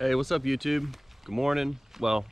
Hey, what's up YouTube? Good morning. Well,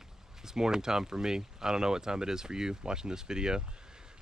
it's morning time for me. I don't know what time it is for you watching this video.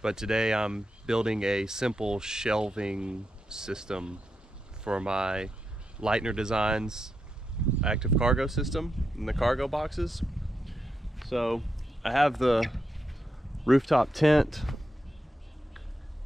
But today I'm building a simple shelving system for my Leitner Designs active cargo system in the cargo boxes. So I have the rooftop tent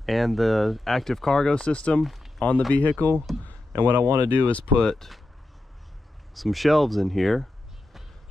and the active cargo system on the vehicle. And what I want to do is put some shelves in here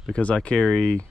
because I carry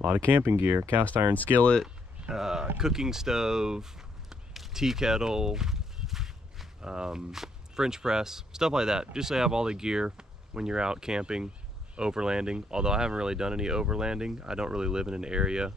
a lot of camping gear cast iron skillet uh, cooking stove tea kettle um, french press stuff like that. Just so you have all the gear when you're out camping overlanding. Although I haven't really done any overlanding I don't really live in an area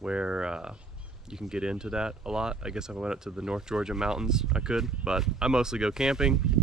where uh, you can get into that a lot. I guess if I went up to the North Georgia mountains I could but I mostly go camping.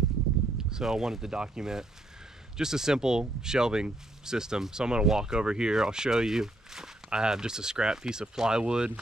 So I wanted to document just a simple shelving system. So I'm gonna walk over here, I'll show you. I have just a scrap piece of plywood.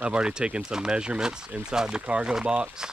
I've already taken some measurements inside the cargo box.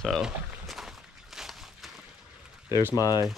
So there's my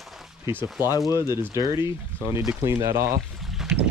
piece of plywood that is dirty, so I need to clean that off.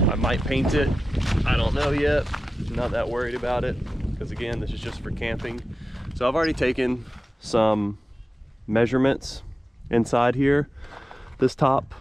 I might paint it, I don't know yet. not that worried about it, because again, this is just for camping. So I've already taken some measurements inside here this top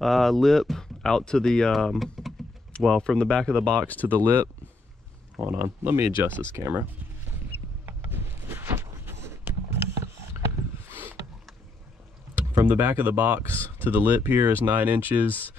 uh, lip out to the um, well from the back of the box to the lip. Hold on let me adjust this camera. From the back of the box to the lip here is nine inches.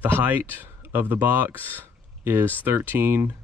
The height of the box is 13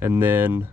and then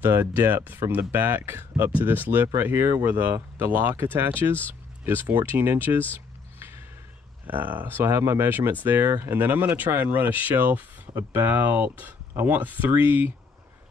the depth from the back up to this lip right here where the the lock attaches is 14 inches. Uh, so I have my measurements there and then I'm gonna try and run a shelf about, I want three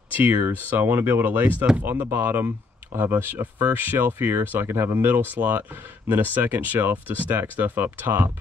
tiers. So I wanna be able to lay stuff on the bottom. I'll have a, a first shelf here so I can have a middle slot and then a second shelf to stack stuff up top.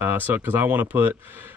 Uh, so, cause I wanna put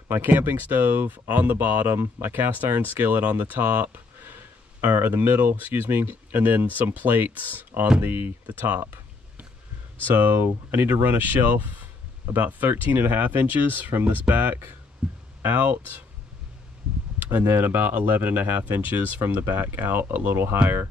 my camping stove on the bottom, my cast iron skillet on the top, or the middle, excuse me, and then some plates on the, the top. So I need to run a shelf about 13 and a half inches from this back out and then about 11 and a half inches from the back out a little higher.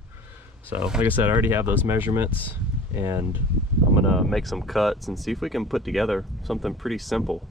So like I said, I already have those measurements and I'm gonna make some cuts and see if we can put together something pretty simple.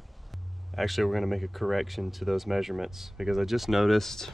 Actually, we're gonna make a correction to those measurements because I just noticed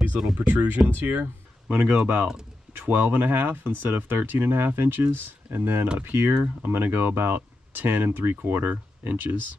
these little protrusions here. I'm gonna go about 12 and a half instead of 13 and a half inches. And then up here, I'm gonna go about 10 and three quarter inches.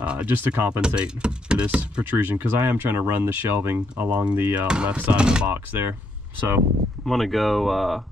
Uh, just to compensate for this protrusion because I am trying to run the shelving along the uh, left side of the box there. So I'm gonna go, uh,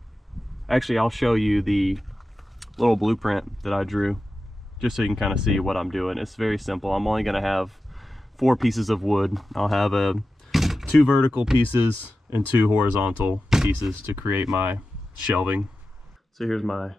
actually I'll show you the little blueprint that I drew just so you can kind of see what I'm doing. It's very simple. I'm only gonna have four pieces of wood. I'll have a two vertical pieces and two horizontal pieces to create my shelving. So here's my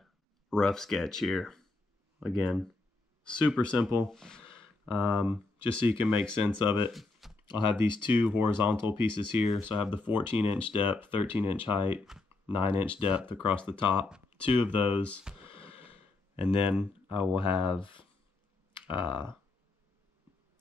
rough sketch here. Again, super simple, um, just so you can make sense of it. I'll have these two horizontal pieces here. So I have the 14 inch depth, 13 inch height, nine inch depth across the top, two of those. And then I will have uh,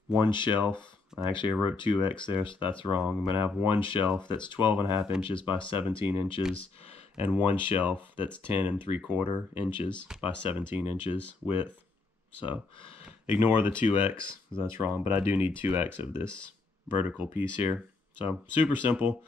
one shelf I actually, I wrote 2x there, so that's wrong. I'm going to have one shelf that's 12 and a half inches by 17 inches and one shelf that's 10 and 3 quarter inches by 17 inches width. So ignore the 2x because that's wrong, but I do need 2x of this vertical piece here. So super simple.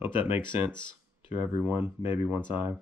Hope that makes sense to everyone. Maybe once I,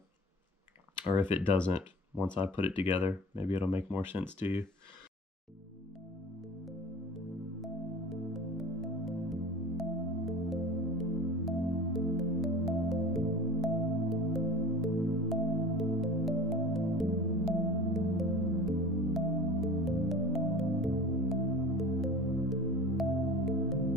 or if it doesn't, once I put it together, maybe it'll make more sense to you.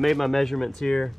Made my measurements here.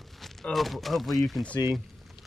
Hopefully you can see.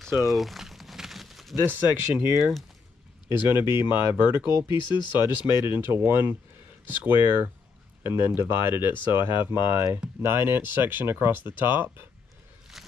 So this section here is going to be my vertical pieces. So I just made it into one square and then divided it. So I have my nine inch section across the top.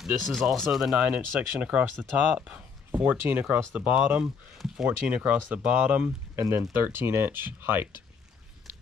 This is also the nine inch section across the top, 14 across the bottom, 14 across the bottom, and then 13 inch height.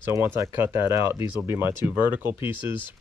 So once I cut that out, these will be my two vertical pieces.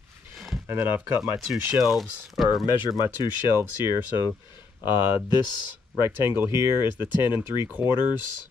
And then I've cut my two shelves or measured my two shelves here. So uh, this rectangle here is the 10 and 3 quarters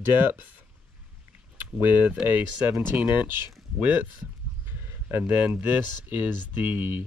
depth with a 17 inch width. And then this is the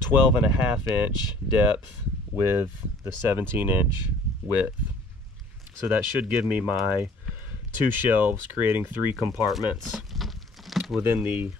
12 and a half inch depth with the 17 inch width. So that should give me my two shelves creating three compartments within the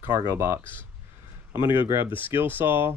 cargo box. I'm gonna go grab the skill saw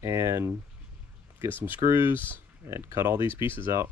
and get some screws and cut all these pieces out.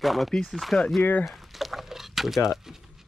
Got my pieces cut here. We got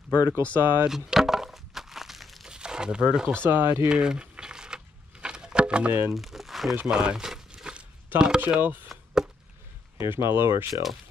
vertical side, the vertical side here, and then here's my top shelf. Here's my lower shelf.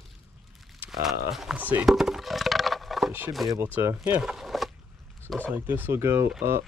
Uh, let's see. I should be able to, yeah. So it's like this will go up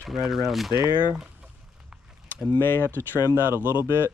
to right around there. I may have to trim that a little bit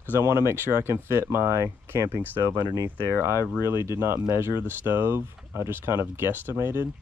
because I want to make sure I can fit my camping stove underneath there. I really did not measure the stove. I just kind of guesstimated.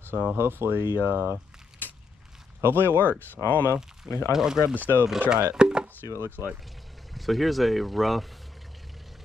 So hopefully, uh, hopefully it works. I don't know. I'll grab the stove and try it, see what it looks like. So here's a rough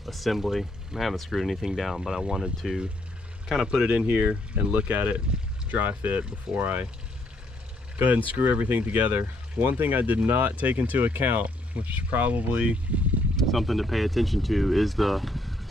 assembly. I haven't screwed anything down, but I wanted to kind of put it in here and look at it dry fit before I go ahead and screw everything together. One thing I did not take into account which is probably something to pay attention to, is the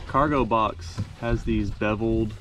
cargo box has these beveled,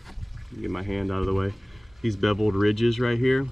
get my hand out of the way, these beveled ridges right here.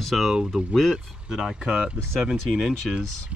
So the width that I cut, the 17 inches,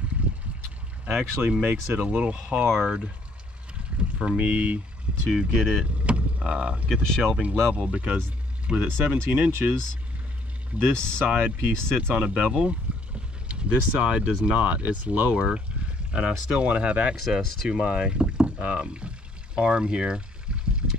actually makes it a little hard for me to get it, uh, get the shelving level because with it 17 inches, this side piece sits on a bevel. This side does not, it's lower and I still want to have access to my um, arm here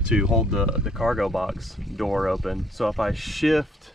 to hold the, the cargo box door open. So if I shift,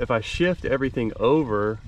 if I shift everything over,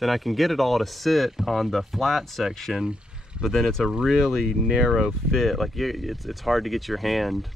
then I can get it all to sit on the flat section, but then it's a really narrow fit. Like it's, it's hard to get your hand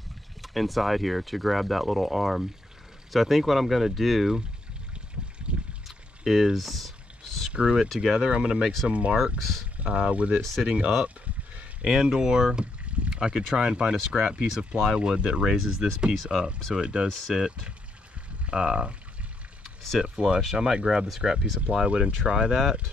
inside here to grab that little arm. So I think what I'm gonna do is screw it together. I'm gonna make some marks uh, with it sitting up and or I could try and find a scrap piece of plywood that raises this piece up so it does sit uh, sit flush. I might grab the scrap piece of plywood and try that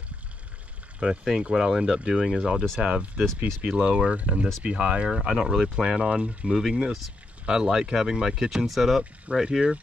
but I think what I'll end up doing is I'll just have this piece be lower and this be higher. I don't really plan on moving this. I like having my kitchen set up right here.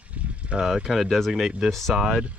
Uh, kind of designate this side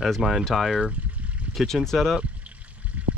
as my entire kitchen setup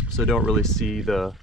so don't really see the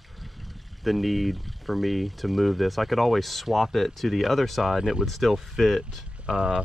the need for me to move this. I could always swap it to the other side and it would still fit uh,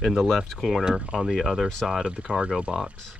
in the left corner on the other side of the cargo box.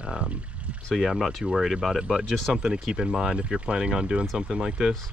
Um, so yeah, I'm not too worried about it, but just something to keep in mind if you're planning on doing something like this.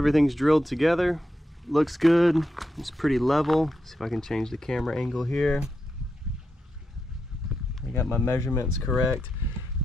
Everything's drilled together looks good. It's pretty level. See if I can change the camera angle here. I got my measurements correct.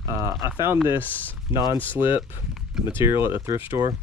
Uh, I found this non-slip material at the thrift store.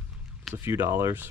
It's a few dollars.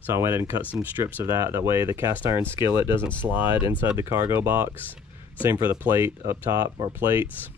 So I went and cut some strips of that. That way the cast iron skillet doesn't slide inside the cargo box. Same for the plate up top or plates.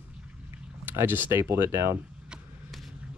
I just stapled it down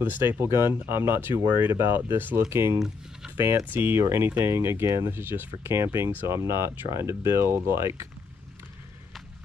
with a staple gun. I'm not too worried about this looking fancy or anything. Again, this is just for camping, so I'm not trying to build like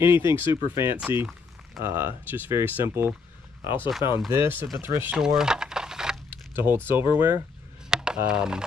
anything super fancy. Uh, just very simple. I also found this at the thrift store to hold silverware. Um,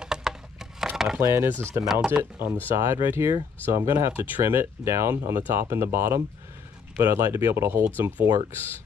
my plan is, is to mount it on the side right here. So I'm gonna have to trim it down on the top and the bottom, but I'd like to be able to hold some forks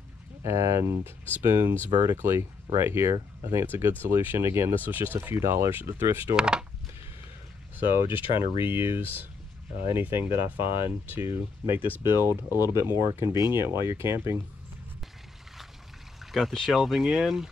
and spoons vertically right here. I think it's a good solution. Again, this was just a few dollars at the thrift store. So just trying to reuse uh, anything that I find to make this build a little bit more convenient while you're camping. Got the shelving in.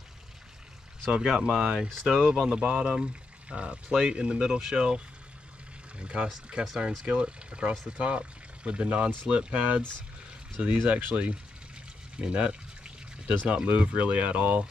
So I've got my stove on the bottom, uh, plate in the middle shelf, and cast, cast iron skillet across the top with the non-slip pads. So these actually, I mean that does not move really at all.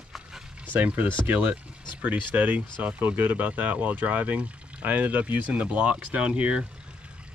Same for the skillet, it's pretty steady, so I feel good about that while driving. I ended up using the blocks down here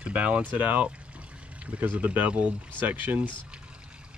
to balance it out because of the beveled sections.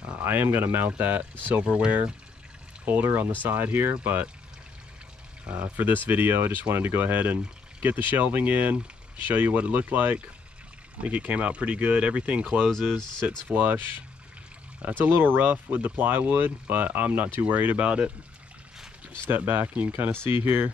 Uh, I am gonna mount that silverware holder on the side here, but uh, for this video, I just wanted to go ahead and get the shelving in, show you what it looked like. I think it came out pretty good. Everything closes, sits flush. Uh, it's a little rough with the plywood, but I'm not too worried about it. Step back, you can kind of see here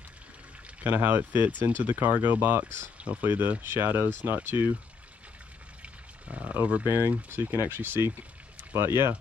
kind of how it fits into the cargo box. Hopefully the shadow's not too uh, overbearing so you can actually see. But yeah,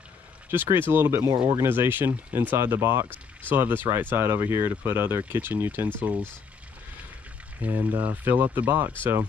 just creates a little bit more organization inside the box. Still have this right side over here to put other kitchen utensils and uh, fill up the box. So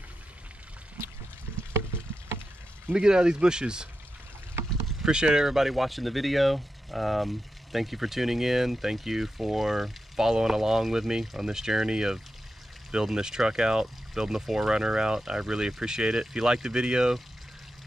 let me get out of these bushes. Appreciate everybody watching the video. Um, thank you for tuning in. Thank you for following along with me on this journey of building this truck out, building the 4Runner out. I really appreciate it. If you like the video,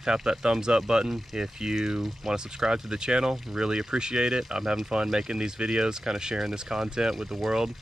tap that thumbs up button. If you want to subscribe to the channel, really appreciate it. I'm having fun making these videos, kind of sharing this content with the world.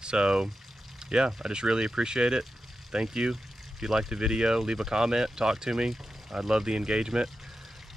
So yeah, I just really appreciate it. Thank you. If you like the video, leave a comment, talk to me. I'd love the engagement.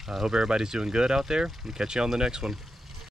I hope everybody's doing good out there and catch you on the next one.